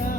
ดา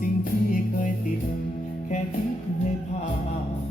สิ่งที่เคยติด แค่คิดให้ผ่าน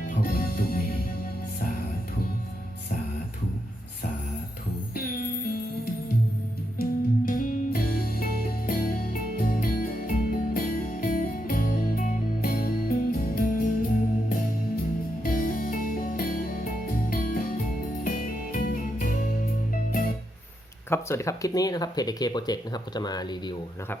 ครับ สวัสดีครับ คลิปนี้นะครับเพจ AK Project นะครับก็จะมารีวิวนะครับ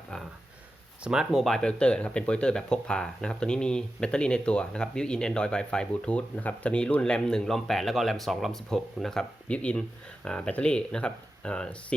สมาร์ทโมบายโปรเจคเตอร์นะครับ เป็นโปรเจคเตอร์แบบพกพานะครับ ตัวนี้มีแบตเตอรี่ในตัวนะครับ built in Android Wi-Fi Bluetooth นะครับ จะมีรุ่น RAM 1 ROM 8แล้วก็ RAM 2 ROM 16 นะครับ built in แบตเตอรี่นะครับ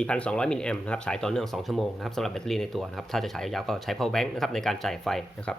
4,200 มิลลิแอมป์นะครับฉายต่อเนื่อง 2 ชั่วโมงนะครับสำหรับแบตเตอรี่ในตัวนะครับ ถ้าจะฉายยาวๆก็ใช้ power bank นะครับในการจ่ายไฟนะครับ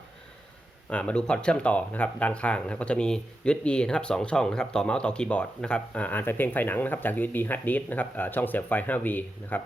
มาดูพอร์ตเชื่อมต่อนะครับด้านข้างนะครับก็จะมี USB นะครับสองช่องนะครับต่อเมาส์ต่อคีย์บอร์ดนะครับอ่านไฟเพลงไฟหนังนะครับจาก USB hard disk นะครับช่องเสียบไฟ 5V นะครับ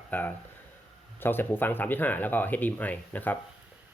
ช่องเสียบหูฟัง 3.5 แล้วก็ HDMI นะครับ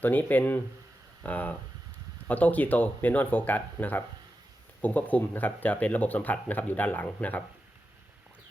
ตัวนี้เป็นออโต้คีโตเมนวลโฟกัสนะครับปุ่มควบคุมนะครับจะเป็นระบบสัมผัสนะครับอยู่ด้านหลังนะครับ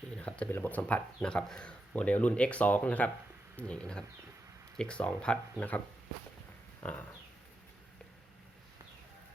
นี่นะครับจะเป็นระบบสัมผัสนะครับโมเดลรุ่น X2 นะครับนี่นะครับ X2 พัดนะครับอ่า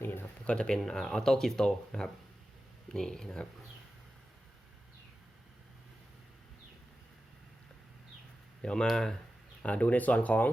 นี่นะครับ ก็จะเป็นออโต้คีโตนะครับ นี่นะครับ เดี๋ยวมาาดูในส่วนของ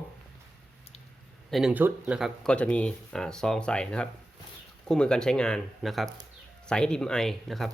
ในหนึ่งชุดนะครับ ก็จะมีอซองใส่นะครับ คู่มือการใช้งานนะครับ สาย HDMI นะครับ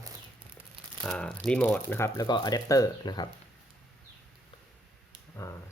รีโมทนะครับ แล้วก็อะแดปเตอร์นะครับ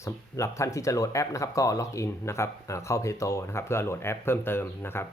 สำหรับท่านที่จะโหลดแอปนะครับ ก็ล็อกอินนะครับเข้า Play Store นะครับ เพื่อโหลดแอปเพิ่มเติมนะครับ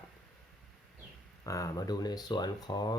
มาดูในส่วนของ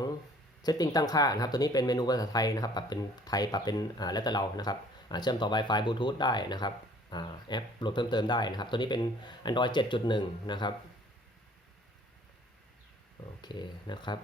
เซตติ้งตั้งค่านะครับ ตัวนี้เป็นเมนูภาษาไทยนะครับ ปรับเป็นไทยปรับเป็นอ่าแล้วแต่เรานะครับเชื่อมต่อ Wi-Fi Bluetooth ได้นะครับอแอปโหลดเพิ่มเติมได้นะครับ ตัวนี้เป็น Android 7.1 นะครับ โอเคนะครับ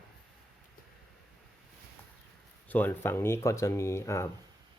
ส่วนฝั่งนี้ก็จะมี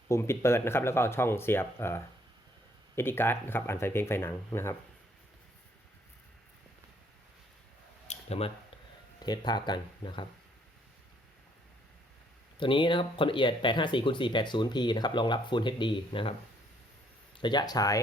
ปุ่มปิดเปิดนะครับ แล้วก็ช่องเสียบเอดีการ์ดนะครับอ่านไฟเพลงไฟหนังนะครับ เดี๋ยวมา เทสภาพกันนะครับ ตัวนี้นะครับความละเอียด 854คูณ 480p นะครับรองรับ Full HD นะครับ ระยะฉาย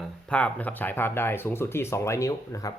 าภาพนะครับฉายภาพได้สูงสุดที่ 200 นิ้วนะครับ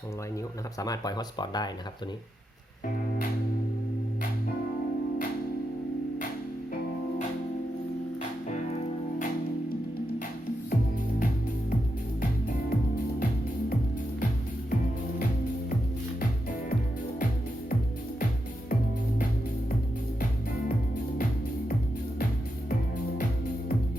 200 นิ้วนะครับ สามารถปล่อย Hotspot ได้นะครับตัวนี้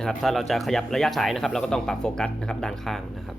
นะครับ ถ้าเราจะขยับระยะฉายนะครับ เราก็ต้องปรับโฟกัสนะครับด้านข้างนะครับ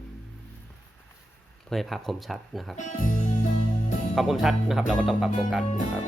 เพื่อให้ภาพคมชัดนะครับ ความคมชัดนะครับ เราก็ต้องปรับโฟกัสนะครับ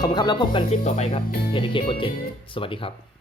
ขอบคุณครับ แล้วพบกันคลิปต่อไปครับ PDK Project สวัสดีครับ